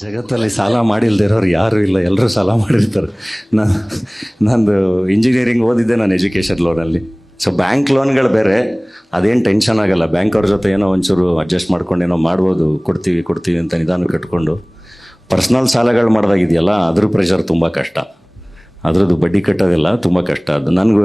ಜಗತ್ತಲ್ಲಿ ಸಾಲ ಮಾಡಿಲ್ದಿರೋರು ಯಾರೂ ಇಲ್ಲ ಎಲ್ಲರೂ ಸಾಲ ಮಾಡಿರ್ತಾರೆ. ನಾನು ನಂದು ಇಂಜಿನಿಯರಿಂಗ್ ಓದಿದ್ದೆ ನಾನು ಎಜುಕೇಷನ್ ಲೋನಲ್ಲಿ ಸೊ ಬ್ಯಾಂಕ್ ಲೋನ್ಗಳು ಬೇರೆ, ಅದೇನು ಟೆನ್ಷನ್ ಆಗಲ್ಲ. ಬ್ಯಾಂಕ್ ಅವ್ರ ಜೊತೆ ಏನೋ ಒಂಚೂರು ಅಡ್ಜಸ್ಟ್ ಮಾಡ್ಕೊಂಡು ಏನೋ ಮಾಡ್ಬೋದು, ಕೊಡ್ತೀವಿ ಕೊಡ್ತೀವಿ ಅಂತ ನಿಧಾನ ಕಟ್ಕೊಂಡು. ಪರ್ಸ್ನಲ್ ಸಾಲಗಳು ಮಾಡಿದಾಗಿದೆಯಲ್ಲ, ಅದ್ರ ಪ್ರೆಷರ್ ತುಂಬ ಕಷ್ಟ. ಅದರದ್ದು ಬಡ್ಡಿ ಕಟ್ಟೋದಿಲ್ಲ ತುಂಬ ಕಷ್ಟ. ಅದು ನನಗೂ,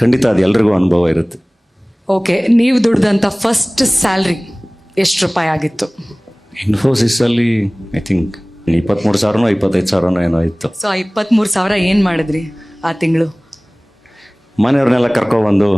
ಖಂಡಿತ ಅದು ಎಲ್ರಿಗೂ ಅನುಭವ ಇರುತ್ತೆ. ಓಕೆ ನೀವು ದುಡ್ದಂಥ ಫಸ್ಟ್ ಸ್ಯಾಲ್ರಿ ಎಷ್ಟು ರೂಪಾಯಿ ಆಗಿತ್ತು? ಇನ್ಫೋಸಿಸಲ್ಲಿ ಐ ಥಿಂಕ್ ಇಪ್ಪತ್ತ್ಮೂರು ಸಾವಿರನೋ ಇಪ್ಪತ್ತೈದು ಸಾವಿರನೋ ಏನೋ ಇತ್ತು. ಸೊ ಆ ಇಪ್ಪತ್ತ್ಮೂರು ಸಾವಿರ ಏನು ಮಾಡಿದ್ರಿ ಆ ತಿಂಗಳು? ಮನೆಯವ್ರನ್ನೆಲ್ಲ ಕರ್ಕೊಬಂದು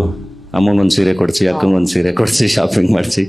ಅಮ್ಮಂಗೊಂದು ಸೀರೆ ಕೊಡಿಸಿ ಅಕ್ಕಂಗೊಂದು ಸೀರೆ ಕೊಡಿಸಿ ಶಾಪಿಂಗ್ ಮಾಡಿಸಿ.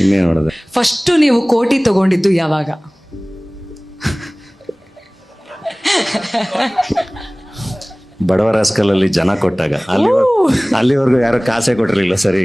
ಇನ್ನೇನು ನೋಡಿದೆ ಫಸ್ಟು ನೀವು ಕೋಟಿ ತಗೊಂಡಿದ್ದು ಯಾವಾಗ? ಬಡವರ ಸ್ಕಲಲ್ಲಿ ಜನ ಕೊಟ್ಟಾಗ. ಅಲ್ಲಿ ಅಲ್ಲಿವರೆಗೂ ಯಾರು ಕಾಸೆ ಕೊಟ್ಟಿರಲಿಲ್ಲ ಸರಿ.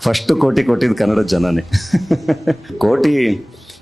ಫಸ್ಟ್ ಕೋಟಿ ಕೊಟ್ಟಿದ್ದು ಕನ್ನಡ ಜನನೇ. ಕೋಟಿ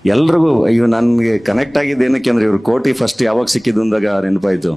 ಎಲ್ರಿಗೂ ಅಯ್ಯೋ ನನಗೆ ಕನೆಕ್ಟ್ ಆಗಿದ್ದು ಏನಕ್ಕೆ ಅಂದ್ರೆ ಇವ್ರು ಕೋಟಿ ಫಸ್ಟ್ ಯಾವಾಗ ಸಿಕ್ಕಿದ್ದು ಅಂದಾಗ ನೆನಪಾಯ್ತು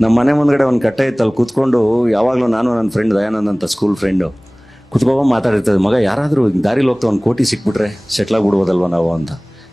ನಮ್ಮ ಮನೆ ಮುಂದ್ಗಡೆ ಒಂದು ಕಟ್ಟೆ ಇತ್ತು ಅಲ್ಲಿ ಕೂತ್ಕೊಂಡು ಯಾವಾಗಲೂ ನಾನು ನನ್ನ ಫ್ರೆಂಡ್ ದಯಾನಂದ್ ಅಂತ ಸ್ಕೂಲ್ ಫ್ರೆಂಡು ಕುತ್ಕೊಂಡು ಮಾತಾಡಿರ್ತದೆ ಮಗ ಯಾರಾದರೂ ದಾರಿಲಿ ಹೋಗ್ತಾ ಒಂದು ಕೋಟಿ ಸಿಕ್ಬಿಟ್ರೆ ಸೆಟ್ಲ್ ಆಗ್ಬಿಡ್ಬೋದಲ್ವ ನಾವು ಅಂತ?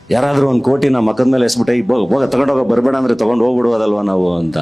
ಯಾರಾದರೂ ಒಂದು ಕೋಟಿ ನಮ್ಮ ಮಕ್ಕದ ಮೇಲೆ ಎಸ್ಬಿಟ್ಟೆ ಈ ಹೋಗ ತಗೊಂಡೋಗ ಬರಬೇಡ ಅಂದರೆ ತೊಗೊಂಡು ಹೋಗ್ಬಿಡ್ಬೋದಲ್ವ ನಾವು? ಅಂತ.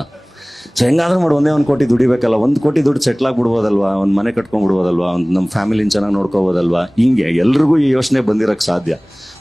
ಸೊ ಹೆಂಗಾದ್ರೂ ಮಾಡಿ ಒಂದೇ ಒಂದು ಕೋಟಿ ದುಡಿಬೇಕಲ್ಲ ಒಂದು ಕೋಟಿ ದುಡ್ಡು ಸೆಟ್ಲ್ ಆಗ್ಬಿಡ್ಬೋದಲ್ವಾ ಒಂದು ಮನೆ ಕಟ್ಕೊಂಡ್ಬಿಡ್ಬೋದಲ್ವಾ ಒಂದು ನಮ್ಮ ಫ್ಯಾಮಿಲಿನ ಚೆನ್ನಾಗಿ ನೋಡ್ಕೋಬೋದಲ್ವಾ? ಹಿಂಗೆ ಎಲ್ರಿಗೂ ಈ ಯೋಚನೆ ಬಂದಿರೋಕ್ಕೆ ಸಾಧ್ಯ.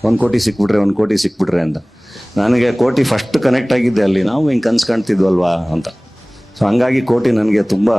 ಒಂದು ಕೋಟಿ ಸಿಕ್ಬಿಟ್ರೆ, ಒಂದು ಕೋಟಿ ಸಿಕ್ಬಿಟ್ರೆ ಅಂತ. ನನಗೆ ಕೋಟಿ ಫಸ್ಟ್ ಕನೆಕ್ಟ್ ಆಗಿದ್ದೆ ಅಲ್ಲಿ. ನಾವು ಹಿಂಗೆ ಕನ್ಸು ಕಾಣ್ತಿದ್ವಲ್ವಾ ಅಂತ. ಸೊ ಹಂಗಾಗಿ ಕೋಟಿ ನನಗೆ ತುಂಬ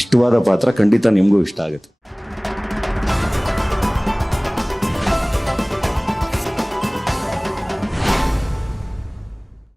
ಇಷ್ಟವಾದ ಪಾತ್ರ. ಖಂಡಿತ ನಿಮಗೂ ಇಷ್ಟ ಆಗುತ್ತೆ.